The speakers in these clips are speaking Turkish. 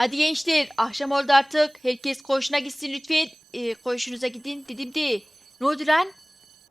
Hadi gençler akşam oldu artık. Herkes koğuşuna gitsin lütfen. Ee, koğuşunuza gidin dedim de. Ne oldu lan?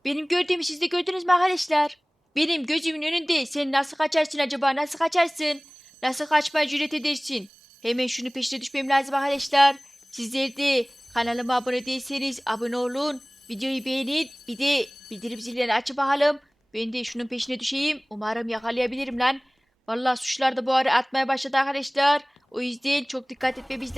Benim gördüğümü siz de gördünüz mü arkadaşlar? Benim gözümün önünde sen nasıl kaçarsın acaba nasıl kaçarsın? Nasıl kaçmaya cüret edersin? Hemen şunu peşine düşmem lazım arkadaşlar. Sizler de kanalıma abone değilseniz abone olun. Videoyu beğenin. Bir de bildirim zillerini açın bakalım. Ben de şunun peşine düşeyim. Umarım yakalayabilirim lan. Vallahi suçlar da bu ara atmaya başladı arkadaşlar. O yüzden çok dikkat etmemiz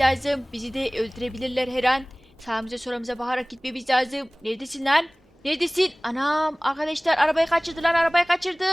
lazım. Bizi de öldürebilirler her an. Sağımıza solumuza bakarak gitmemiz lazım. Neredesin lan? Neredesin? Anam arkadaşlar arabayı kaçırdı lan arabayı kaçırdı.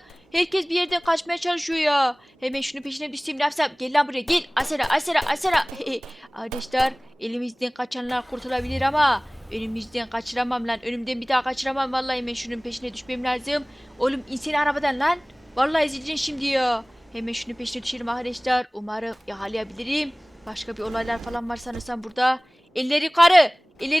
Herkes bir yerden kaçmaya çalışıyor ya. Hemen şunun peşine düşsem ne yapsam? Gel lan buraya gel. Asera asera asera. arkadaşlar elimizden kaçanlar kurtulabilir ama önümüzden kaçıramam lan. Önümden bir daha kaçıramam. Vallahi hemen şunun peşine düşmem lazım. Oğlum insene arabadan lan. Vallahi ezileceğim şimdi ya. Hemen şunun peşine düşelim arkadaşlar. Umarım yakalayabilirim. Başka bir olaylar falan var sanırsam burada. Elleri yukarı. Elleri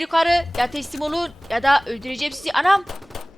yukarı. Ya teslim olun ya da öldüreceğim sizi. Anam.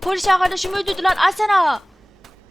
Polis arkadaşımı öldürdü lan. Asena.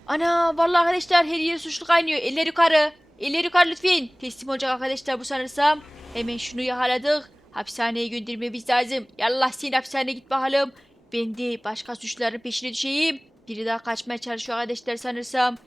Ana vallahi arkadaşlar her yeri suçlu kaynıyor. Eller yukarı. Eller yukarı lütfen. Teslim olacak arkadaşlar bu sanırsam. Hemen şunu yakaladık. Hapishaneye göndermemiz lazım. Yallah sen hapishaneye git bakalım. Ben de başka suçluların peşine düşeyim. Biri daha kaçmaya çalışıyor arkadaşlar sanırsam.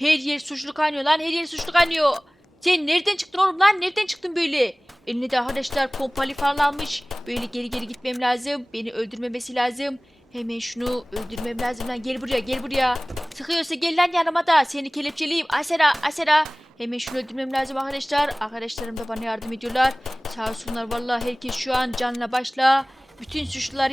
Her yer suçlu kaynıyor lan. Her yer suçlu kaynıyor. Sen nereden çıktın oğlum lan? Nereden çıktın böyle? Eline de arkadaşlar pompalı falan almış. Böyle geri geri gitmem lazım. Beni öldürmemesi lazım. Hemen şunu öldürmem lazım lan. Gel buraya gel buraya. Sıkıyorsa gel lan yanıma da. Seni kelepçeleyeyim. Asera asera. Hemen şunu öldürmem lazım arkadaşlar. Arkadaşlarım da bana yardım ediyorlar. Sağ olsunlar vallahi herkes şu an canla başla. Bütün suçluları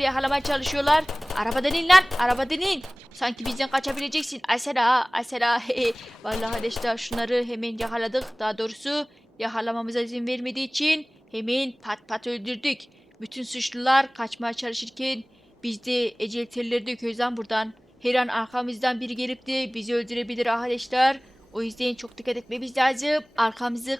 yakalamaya çalışıyorlar. Arabadan in lan. Arabadan in. Sanki bizden kaçabileceksin. Asera asera. vallahi arkadaşlar şunları hemen yakaladık. Daha doğrusu yakalamamıza izin vermediği için hemen pat pat öldürdük. Bütün suçlular kaçmaya çalışırken biz de ecel telleri döküyoruz buradan. Her an arkamızdan biri gelip de bizi öldürebilir arkadaşlar. O yüzden çok dikkat etmemiz lazım. Arkamızı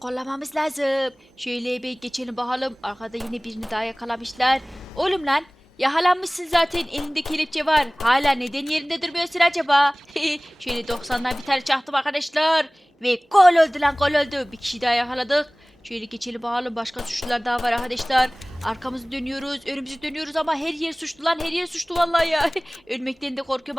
kollamamız lazım. Şöyle bir geçelim bakalım. Arkada yine birini daha yakalamışlar. Oğlum lan yakalanmışsın zaten elinde kelepçe var. Hala neden yerinde durmuyorsun acaba? Şöyle 90'dan bir tane çaktım arkadaşlar. Ve gol öldü lan gol öldü. Bir kişi daha yakaladık. Şöyle geçelim bakalım başka suçlular daha var arkadaşlar. Arkamızı dönüyoruz, önümüzü dönüyoruz ama her yer suçlu lan her yer suçlu vallahi ya. Ölmekten de korkuyorum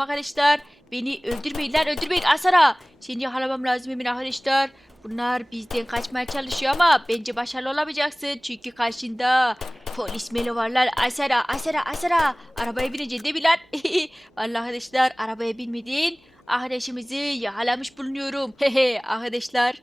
arkadaşlar. Beni öldürmeyin lan öldürmeyin Asara. Seni yakalamam lazım emin arkadaşlar. Bunlar bizden kaçmaya çalışıyor ama bence başarılı olamayacaksın. Çünkü karşında polis melo varlar. Asara, Asara, Asara. Arabaya bineceksin değil mi lan? Vallahi arkadaşlar arabaya binmedin. Arkadaşımızı yakalamış bulunuyorum. Hehe arkadaşlar.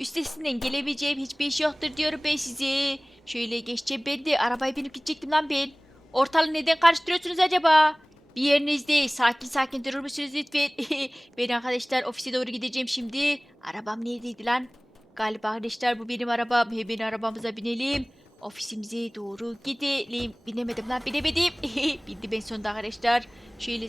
Üstesinden gelebileceğim hiçbir iş yoktur diyorum ben size. Şöyle geçeceğim ben de arabaya binip gidecektim lan ben. Ortalığı neden karıştırıyorsunuz acaba? Bir yerinizde sakin sakin durur musunuz lütfen? ben arkadaşlar ofise doğru gideceğim şimdi. Arabam neredeydi lan? Galiba arkadaşlar bu benim arabam. Hemen arabamıza binelim. Ofisimize doğru gidelim. Binemedim lan binemedim. Bindim ben sonunda arkadaşlar. Şöyle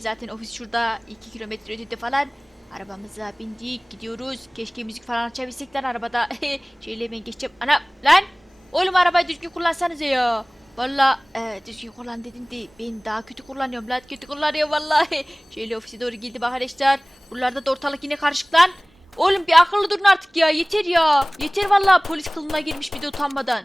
zaten ofis şurada 2 kilometre ötede falan. Arabamıza bindik gidiyoruz. Keşke müzik falan açabilsek lan arabada. Şöyle hemen geçeceğim. Ana lan. Oğlum arabayı düzgün kullansanıza ya. Valla e, düzgün kullan dedim de ben daha kötü kullanıyorum lan kötü kullanıyorum vallahi. Şöyle ofise doğru girdim arkadaşlar. Buralarda da ortalık yine karışık lan. Oğlum bir akıllı durun artık ya yeter ya. Yeter vallahi polis kılığına girmiş bir de utanmadan.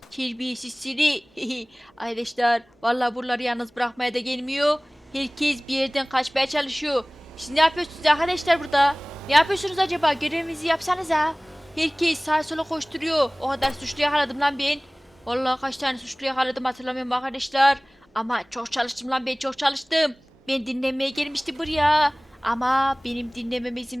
Terbiyesiz seni. arkadaşlar vallahi buraları yalnız bırakmaya da gelmiyor. Herkes bir yerden kaçmaya çalışıyor. Siz ne yapıyorsunuz arkadaşlar burada? Ne yapıyorsunuz acaba? Görevinizi yapsanıza. Herkes sağa sola koşturuyor. O kadar suçlu yakaladım lan ben. Vallahi kaç tane suçlu yakaladım hatırlamıyorum arkadaşlar. Ama çok çalıştım lan ben çok çalıştım. Ben dinlenmeye gelmiştim buraya. Ama benim dinlememe izin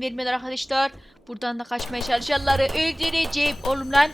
vermiyorlar arkadaşlar. Buradan da kaçmaya çalışanları öldüreceğim. Oğlum lan.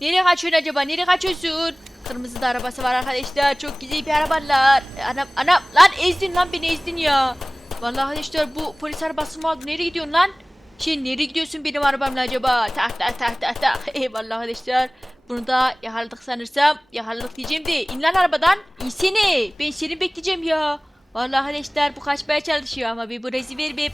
Nereye kaçıyorsun acaba? Nereye kaçıyorsun? Kırmızı da arabası var arkadaşlar. Çok güzel bir arabalar. Anam anam lan ezdin lan beni ezdin ya. Vallahi arkadaşlar bu polis arabası mı aldı? Nereye gidiyorsun lan? Şey nereye gidiyorsun benim arabamla acaba? Tak tak tak tak tak. Eyvallah arkadaşlar. Bunu da yakaladık sanırsam. Yakaladık diyeceğim de. İn lan arabadan. İnsene. Ben seni bekleyeceğim ya. Vallahi arkadaşlar bu kaçmaya çalışıyor ama bir bu rezi vermeyip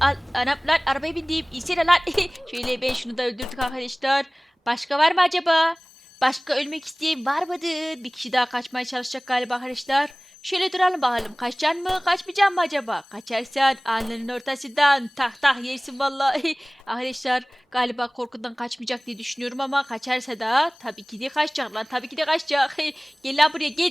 al anam lan arabaya bindim. İnsene lan. Şöyle ben şunu da öldürdük arkadaşlar. Başka var mı acaba? Başka ölmek isteyen var mıdır? Bir kişi daha kaçmaya çalışacak galiba arkadaşlar. Şöyle duralım bakalım. Kaçacaksın mı kaçmayacaksın mı acaba? Kaçarsan alnının ortasından tak tak yersin vallahi. Arkadaşlar galiba korkudan kaçmayacak diye düşünüyorum ama kaçarsa da tabii ki de kaçacak lan. Tabii ki de kaçacak. gel lan buraya gel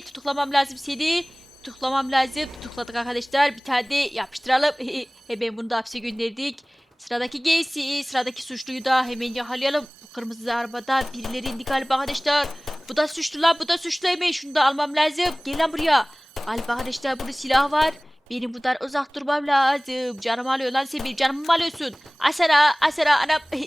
tutuklamam lazım seni. Tutuklamam lazım. Tutukladık arkadaşlar. Bir tane de yapıştıralım. hemen bunu da hapse gönderdik. Sıradaki geysi, sıradaki suçluyu da hemen yakalayalım. Bu kırmızı arabada birileri indi galiba arkadaşlar. Bu da suçlu lan, bu da suçlu hemen. Şunu da almam lazım. Gel lan buraya. Arkadaşlar burada silah var. Benim bundan uzak durmam lazım. Canımı alıyor lan benim canımı mı alıyorsun? Asara, asara anam.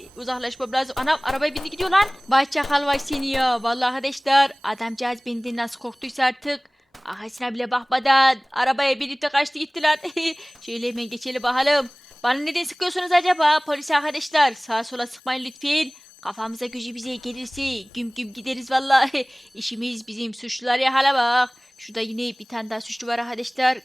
Uzaklaşmam lazım. Anam arabaya bindi gidiyor lan. Vay çakal vay seni ya. Vallahi arkadaşlar adamcağız benden nasıl korktuysa artık. Arkasına bile bakmadan arabaya binip de kaçtı gitti lan. Şöyle hemen geçelim bakalım. Bana neden sıkıyorsunuz acaba polis arkadaşlar? Sağa sola sıkmayın lütfen. Kafamıza gücü bize gelirse güm güm gideriz vallahi. İşimiz bizim suçluları yakalamak. Şurada yine bir tane daha suçlu var arkadaşlar.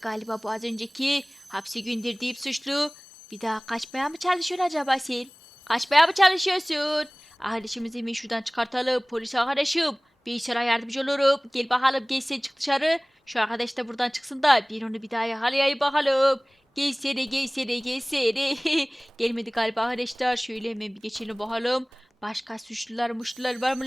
Galiba bu az önceki hapse gönderdiğim suçlu. Bir daha kaçmaya mı çalışıyorsun acaba sen? Kaçmaya mı çalışıyorsun? Arkadaşımızı hemen şuradan çıkartalım. Polis arkadaşım. Bir sana yardımcı olurum. Gel bakalım gel sen çık dışarı. Şu arkadaş da buradan çıksın da bir onu bir daha yakalayayım bakalım. Gelsene gelsene gelsene. Gelmedi galiba arkadaşlar. Şöyle hemen bir geçelim bakalım. Başka suçlular muşlular var mı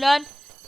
lan?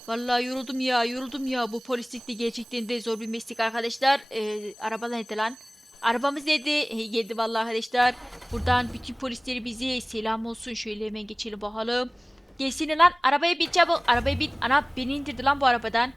Vallahi yoruldum ya yoruldum ya. Bu polislik de gerçekten de zor bir meslek arkadaşlar. Ee, araba nerede lan? Arabamız nerede? Geldi vallahi arkadaşlar. Buradan bütün polisleri bize selam olsun. Şöyle hemen geçelim bakalım. Gelsene lan arabaya bin çabuk. Arabaya bin. Ana beni indirdi lan bu arabadan.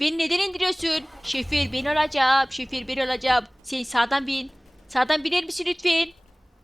Beni neden indiriyorsun? Şoför ben olacağım. Şoför ben olacağım. Sen sağdan bin. Sağdan biner misin lütfen?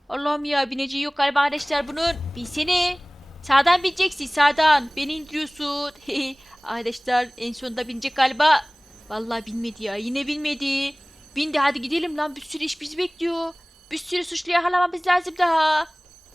Allah'ım ya bineceği yok galiba arkadaşlar bunun. Binsene. Sağdan bineceksin sağdan. Beni indiriyorsun. arkadaşlar en sonunda binecek galiba. Vallahi bilmedi ya yine bilmedi. Bindi hadi gidelim lan bir sürü iş bizi bekliyor. Bir sürü suçlu yakalamamız lazım daha.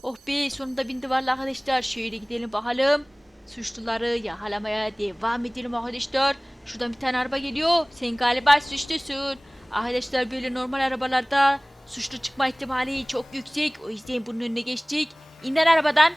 Oh be sonunda bindi vallahi arkadaşlar. Şöyle gidelim bakalım. Suçluları yakalamaya devam edelim arkadaşlar. Şuradan bir tane araba geliyor. Sen galiba suçlusun. Arkadaşlar böyle normal arabalarda suçlu çıkma ihtimali çok yüksek. O yüzden bunun önüne geçtik. İner arabadan.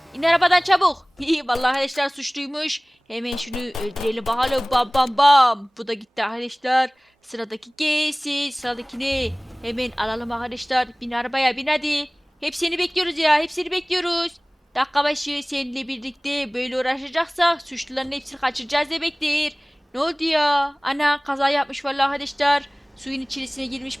İn arabadan çabuk. Vallahi arkadaşlar suçluymuş. Hemen şunu öldürelim bakalım. Bam bam bam. Bu da gitti arkadaşlar. Sıradaki gelsin. Sıradakini hemen alalım arkadaşlar. Bin arabaya bin hadi. Hep seni bekliyoruz ya. Hep seni bekliyoruz. Dakika başı seninle birlikte böyle uğraşacaksak suçluların hepsini kaçıracağız demektir. Ne oldu ya? Ana kaza yapmış vallahi arkadaşlar. Suyun içerisine girmiş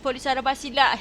polis arabasıyla.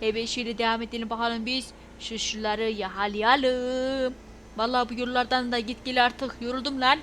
Hemen şöyle devam edelim bakalım biz. Suçluları yakalayalım. Vallahi bu yollardan da git gel artık yoruldum lan.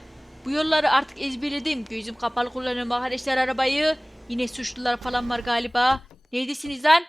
Bu yolları artık ezberledim. Gözüm kapalı kullanıyorum arkadaşlar arabayı. Yine suçlular falan var galiba. Neredesiniz lan?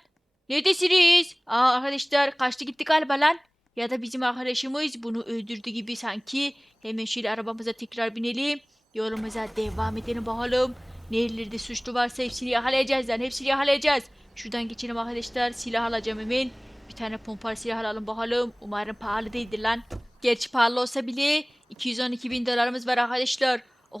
Neredesiniz? Aa arkadaşlar kaçtı gitti galiba lan. Ya da bizim arkadaşımız bunu öldürdü gibi sanki. Hemen şöyle arabamıza tekrar binelim. Yolumuza devam edelim bakalım. Nerelerde suçlu varsa hepsini yakalayacağız lan. Hepsini yakalayacağız. Şuradan geçelim arkadaşlar. Silah alacağım hemen. Bir tane pompalı silah alalım bakalım. Umarım pahalı değildir lan. Gerçi pahalı olsa bile 212 bin dolarımız var arkadaşlar. O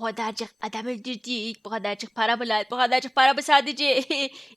kadarcık adam öldürdük. Bu kadarcık para mı lan? Bu kadarcık para mı sadece?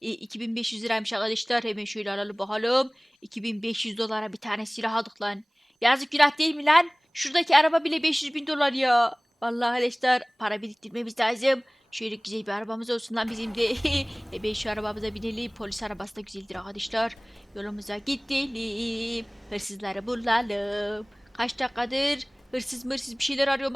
E, 2500 liraymış arkadaşlar. Hemen şöyle alalım bakalım. 2500 dolara bir tane silah aldık lan. Yazık günah değil mi lan? Şuradaki araba bile 500 bin dolar ya. Vallahi arkadaşlar para biriktirmemiz lazım. Şöyle güzel bir arabamız olsun lan bizim de. Hemen şu arabamıza binelim. Polis arabası da güzeldir arkadaşlar. Yolumuza gidelim. Hırsızları bulalım. Kaç dakikadır hırsız mırsız bir şeyler arıyorum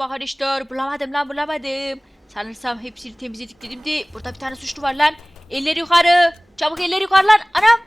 arkadaşlar. Bulamadım lan bulamadım. Sanırsam hepsini temizledik dedim de burada bir tane suçlu var lan. Eller yukarı. Çabuk eller yukarı lan. Anam.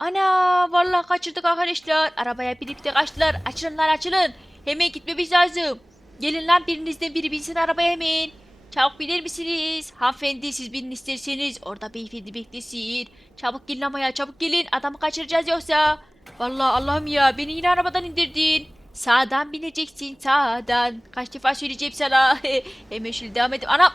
Ana vallahi kaçırdık arkadaşlar. Arabaya binip de kaçtılar. Açılın lan açılın. Hemen gitmemiz lazım. Gelin lan birinizden biri binsin arabaya hemen. Çabuk bilir misiniz? Hanımefendi siz binin isterseniz orada beyefendi beklesin. Çabuk gelin ama ya çabuk gelin. Adamı kaçıracağız yoksa. Vallahi Allah'ım ya beni yine arabadan indirdin. Sağdan bineceksin sağdan. Kaç defa söyleyeceğim sana. Hemen şöyle devam edeyim. Anam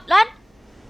lan.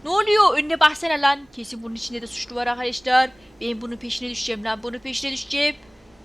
Ne oluyor? Önüne baksana lan. Kesin bunun içinde de suçlu var arkadaşlar. Ben bunun peşine düşeceğim lan. Bunun peşine düşeceğim.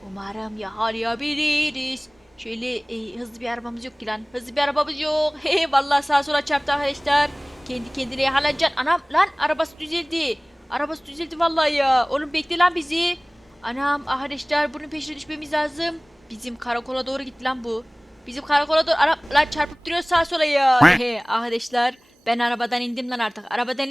Umarım yakalayabiliriz. Şöyle e, hızlı bir arabamız yok ki lan. Hızlı bir arabamız yok. He vallahi sağa sola çarptı arkadaşlar. Kendi kendine yakalanacaksın. Anam lan arabası düzeldi. Arabası düzeldi vallahi ya. Oğlum bekle lan bizi. Anam arkadaşlar bunun peşine düşmemiz lazım. Bizim karakola doğru gitti lan bu. Bizim karakola doğru. Anam lan çarpıp duruyor sağa sola ya. He arkadaşlar Ben arabadan indim lan artık. Arabadan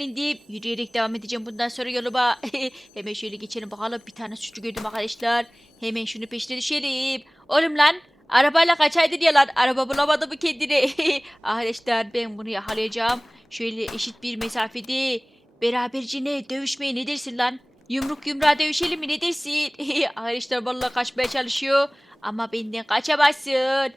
indim. Yürüyerek devam edeceğim bundan sonra yoluma. Hemen şöyle geçelim bakalım. Bir tane suçlu gördüm arkadaşlar. Hemen şunu peşine düşelim. Oğlum lan. Arabayla kaçaydın ya lan. Araba bulamadı mı kendini? arkadaşlar ben bunu yakalayacağım. Şöyle eşit bir mesafede. Beraberce ne? Dövüşmeye ne dersin lan? Yumruk yumruğa dövüşelim mi ne dersin? arkadaşlar vallahi kaçmaya çalışıyor. Ama benden kaçamazsın.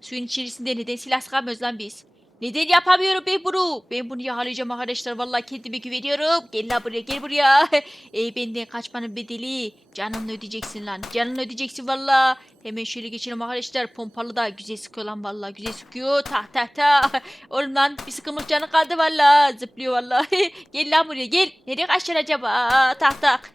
Suyun içerisinde neden silah sıkamıyoruz lan biz? Neden yapamıyorum ben bunu? Ben bunu yakalayacağım arkadaşlar. Vallahi kendime güveniyorum. Gel lan buraya gel buraya. e, benden kaçmanın bedeli. Canını ödeyeceksin lan. Canını ödeyeceksin valla. Hemen şöyle geçelim arkadaşlar. Pompalı da güzel sıkıyor lan valla. Güzel sıkıyor. Tak tak tak. Oğlum lan bir sıkımlık canı kaldı valla. Zıplıyor valla. gel lan buraya gel. Nereye kaçacaksın acaba? Tak tak.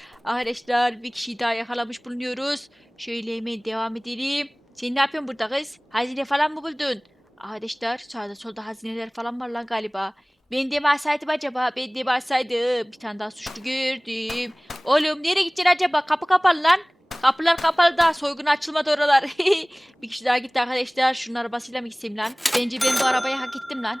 arkadaşlar bir kişiyi daha yakalamış bulunuyoruz. Şöyle hemen devam edelim. Sen ne yapıyorsun burada kız? Hazine falan mı buldun? Arkadaşlar sağda solda hazineler falan var lan galiba. Ben de bassaydım acaba? Ben de bassaydım. Bir tane daha suçlu gördüm. Oğlum nereye gideceksin acaba? Kapı kapalı lan. Kapılar kapalı da soygun açılmadı oralar. bir kişi daha gitti arkadaşlar. Şunun arabasıyla mı gitsem lan? Bence ben bu arabayı hak ettim lan.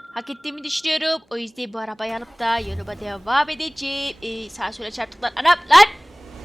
Hak ettiğimi düşünüyorum. O yüzden bu arabayı alıp da yoluma devam edeceğim. Ee, sağa sola çarptık lan. Anam lan!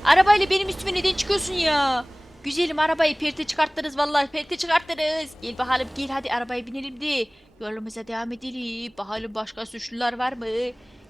Arabayla benim üstüme neden çıkıyorsun ya? Güzelim arabayı perte çıkartırız vallahi perte çıkartırız. Gel bakalım gel hadi arabaya binelim de yolumuza devam edelim. Bakalım başka suçlular var mı?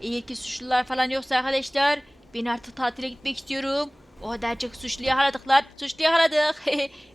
Eğer ki suçlular falan yoksa arkadaşlar ben artık tatile gitmek istiyorum. O kadarcık suçlu yakaladık lan. Suçlu yakaladık.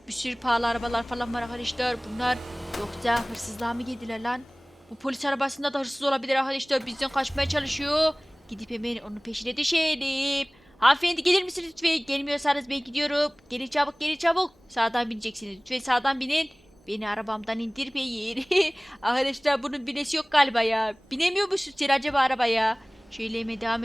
bir sürü pahalı arabalar falan var arkadaşlar. Bunlar yoksa hırsızlığa mı girdiler lan? Bu polis arabasında da hırsız olabilir arkadaşlar. Bizden kaçmaya çalışıyor. Gidip hemen onun peşine düşelim. Hanımefendi gelir misiniz lütfen? Gelmiyorsanız ben gidiyorum. Gelin çabuk gelin çabuk. Sağdan bineceksiniz. Lütfen sağdan binin. Beni arabamdan indirmeyin. Arkadaşlar bunun binesi yok galiba ya. Binemiyor musun sen acaba arabaya? Şöyle hemen devam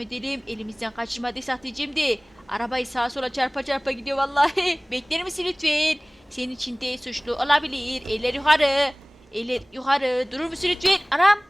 edelim. Elimizden kaçırmadıysak diyeceğim de. Arabayı sağa sola çarpa çarpa gidiyor vallahi. Bekler misin lütfen? Senin içinde suçlu olabilir. Eller yukarı. Eller yukarı. Durur musun lütfen? Anam.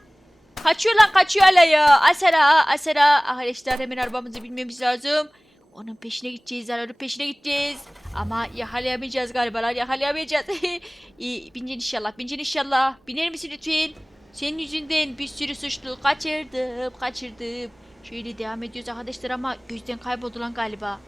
Kaçıyor lan kaçıyor hala ya. Asera asera. Arkadaşlar hemen arabamızı bilmemiz lazım. Onun peşine gideceğiz onun peşine gideceğiz. Ama yakalayamayacağız galiba lan yakalayamayacağız. İyi bineceksin inşallah bineceksin inşallah. Biner misin lütfen? Senin yüzünden bir sürü suçlu kaçırdım kaçırdım. Şöyle devam ediyoruz arkadaşlar ama gözden kayboldu lan galiba.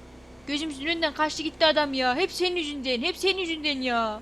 Gözümüzün önünden kaçtı gitti adam ya. Hep senin yüzünden hep senin yüzünden ya.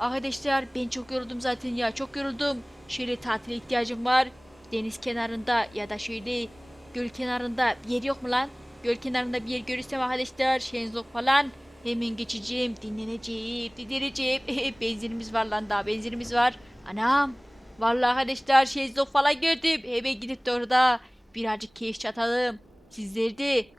Arkadaşlar ben çok yoruldum zaten ya çok yoruldum. Şöyle tatile ihtiyacım var. Deniz kenarında ya da şöyle göl kenarında bir yer yok mu lan? Göl kenarında bir yer görürsem arkadaşlar şenzok falan hemen geçeceğim, dinleneceğim, dinleneceğim. benzinimiz var lan daha benzinimiz var. Anam vallahi arkadaşlar şezlong falan gördüm. Hemen gidip de orada birazcık keyif çatalım. Sizler de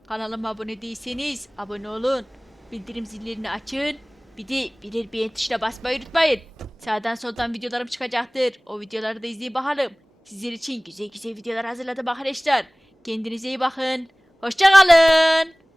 kanalıma abone değilseniz abone olun. Bildirim zillerini açın. Bir de birer beğen tuşuna basmayı unutmayın. Sağdan soldan videolarım çıkacaktır. O videoları da izleyin bakalım. Sizler için güzel güzel videolar hazırladım arkadaşlar. Kendinize iyi bakın. Hoşçakalın.